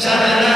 Shalala.